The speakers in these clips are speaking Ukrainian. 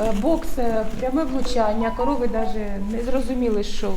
Е, Бокс, е, пряме влучання, корови навіть не зрозуміли, що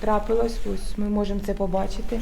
трапилось. Ось ми можемо це побачити.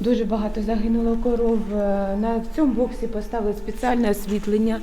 Дуже багато загинуло коров. Е, На цьому боксі поставили спеціальне освітлення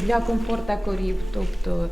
для комфорту корів. Тобто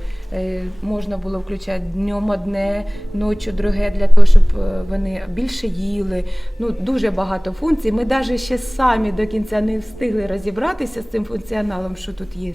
можна було включати днем одне, ночі друге, для того, щоб вони більше їли. Ну дуже багато функцій. Ми навіть ще самі до кінця не встигли розібратися з цим функціоналом, що тут є.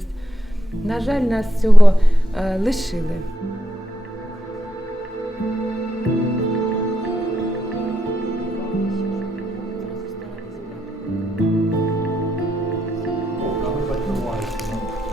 На жаль, нас цього е, лишили.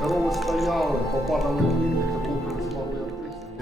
Корови стояли, попадали в міни, відкрити.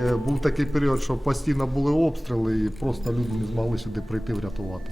Е, Був такий період, що постійно були обстріли і просто люди не змогли сюди прийти врятувати.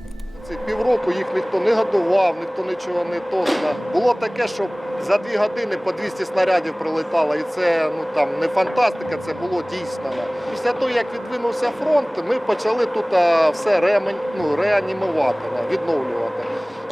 Ці півроку їх ніхто не годував, ніхто нічого не тосно. Було таке, що за дві години по 200 снарядів прилетало, і це ну там не фантастика, це було дійсно. Після того, як відвинувся фронт, ми почали тут все ремень, ну, реанімувати, відновлювати.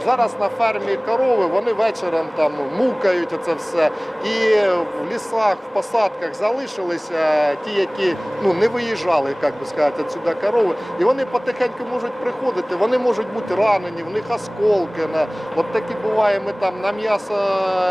Зараз на фермі корови вони вечором там мукають оце все. І в лісах, в посадках залишилися ті, які ну не виїжджали, як би сказати, сюди корови. І вони потихеньку можуть приходити, вони можуть бути ранені, в них осколки. На, от такі буває, ми там на м'ясо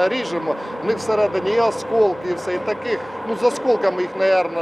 ріжемо, в них всередині і осколки, і все. І таких, ну з осколками їх, мабуть,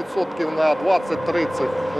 відсотків на 20-30.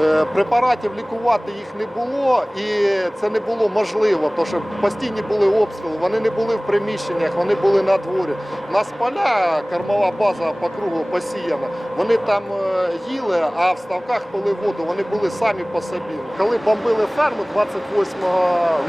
Е, Препаратів лікувати їх не було, і це не було можливо, тому що постійні були обстріли, вони не були в приміщеннях, вони були на дворі. У нас поля, кормова база по кругу посіяна. Вони там е, їли, а в ставках пили воду, вони були самі по собі. Коли бомбили ферму 28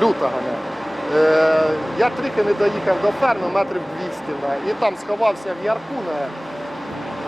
лютого, е, я трохи не доїхав до ферми, метрів 200, на, і там сховався в ярку.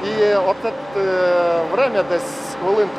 І от це е, время десь хвилин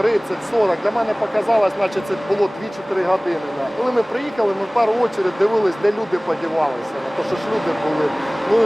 30-40 для мене показалось, наче це було 2-3 години. Коли ми приїхали, ми в першу чергу дивились, де люди подівалися. Ну, то що ж люди були. Ну,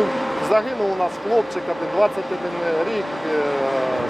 загинув у нас хлопчик, один 21 рік, е,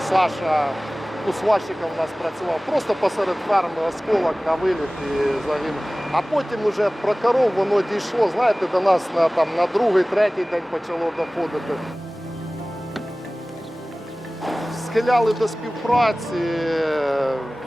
Саша. Ну, сварщиком у нас працював просто посеред ферми осколок на виліт і загинув. А потім уже про коров воно дійшло, знаєте, до нас на, там, на другий, третій день почало доходити схиляли до співпраці,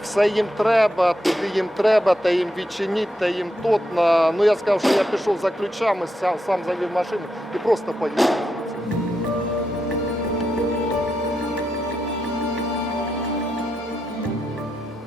все їм треба, туди їм треба, та їм відчиніть, та їм тот. На... Ну я сказав, що я пішов за ключами, сам, сам завів машину і просто поїхав.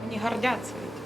Они гордятся этим.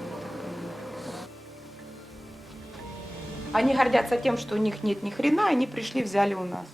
Они гордятся тем, что у них нет ни хрена, они пришли, взяли у нас.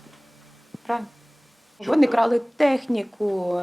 Правильно? Вони крали техніку,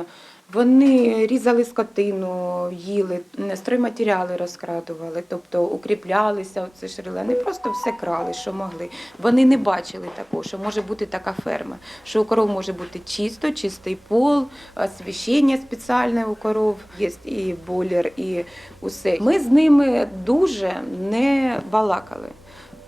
вони різали скотину, їли, стройматеріали розкрадували, тобто укріплялися, оце реле. Вони просто все крали, що могли. Вони не бачили такого, що може бути така ферма, що у коров може бути чисто, чистий пол, освіщення спеціальне у коров, є і бойлер, і усе. Ми з ними дуже не балакали.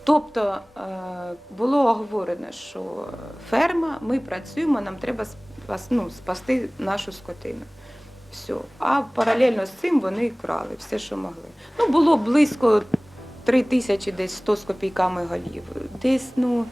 Тобто е, було оговорено, що ферма, ми працюємо, нам треба ну, спасти нашу скотину. Все. А паралельно з цим вони крали все, що могли. Ну, було близько 3 тисячі, десь 100 з копійками голів. Десь, ну,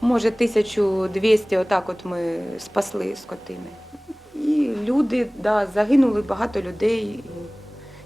може, 1200, отак от ми спасли скотини. І люди, да, загинули багато людей.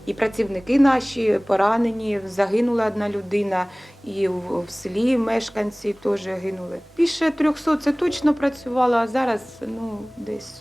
І працівники наші поранені, загинула одна людина, і в, селі мешканці теж гинули. Більше 300 це точно працювало, а зараз ну, десь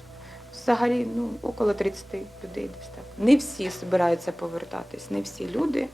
взагалі ну, около 30 людей десь так. Не всі збираються повертатись, не всі люди.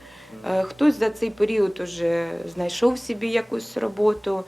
Е, Хтось за цей період уже знайшов собі якусь роботу.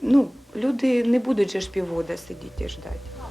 Ну, люди не будуть же ж півгода сидіти і ждати.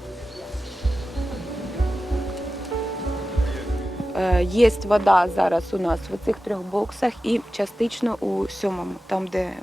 Є вода зараз у нас в цих трьох боксах і частично у сьомому, там, де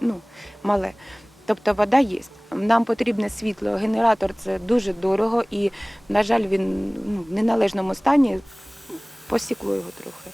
ну, мале. Тобто вода є. Нам потрібне світло. Генератор це дуже дорого і, на жаль, він ну, в неналежному стані посікло його трохи.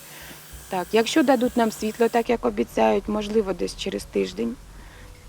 Так, якщо дадуть нам світло, так як обіцяють, можливо, десь через тиждень,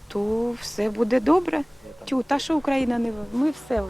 то все буде добре. Тю, та що Україна не ми все,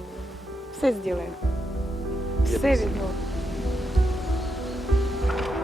все зробимо. Все відновимо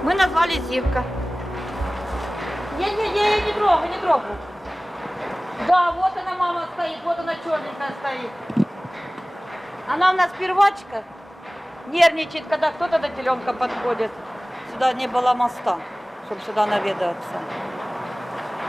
Мы назвали Зивка. Я, не, я ее не трогаю, не трогаю. Да, вот она мама стоит, вот она черненькая стоит. Она у нас первачка. Нервничает, когда кто-то до теленка подходит. Сюда не было моста, чтобы сюда наведаться.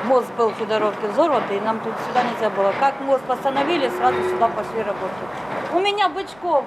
Мост был Федоровки взорван, и нам тут сюда нельзя было. Как мост постановили, сразу сюда пошли работать. У меня бычков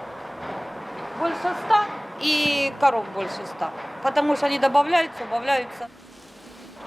больше ста и коров больше ста. Потому что они добавляются, убавляются.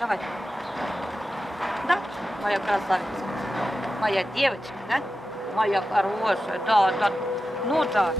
Давай. Да, моя красавица. Моя девочка, да? Моя хорошая, да, да. Ну да.